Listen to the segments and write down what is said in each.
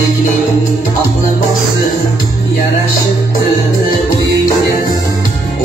tiriklik oqlamosi yarashibdi bo'yinga.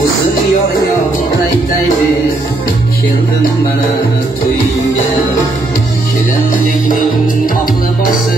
O'zim yor yor aytay deb keldim mana to'yingga kelinlikning oqlamosi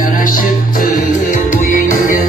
yarashibdi bo'yinga.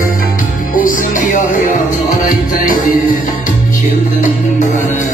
O'zim yor yor aytay deb mana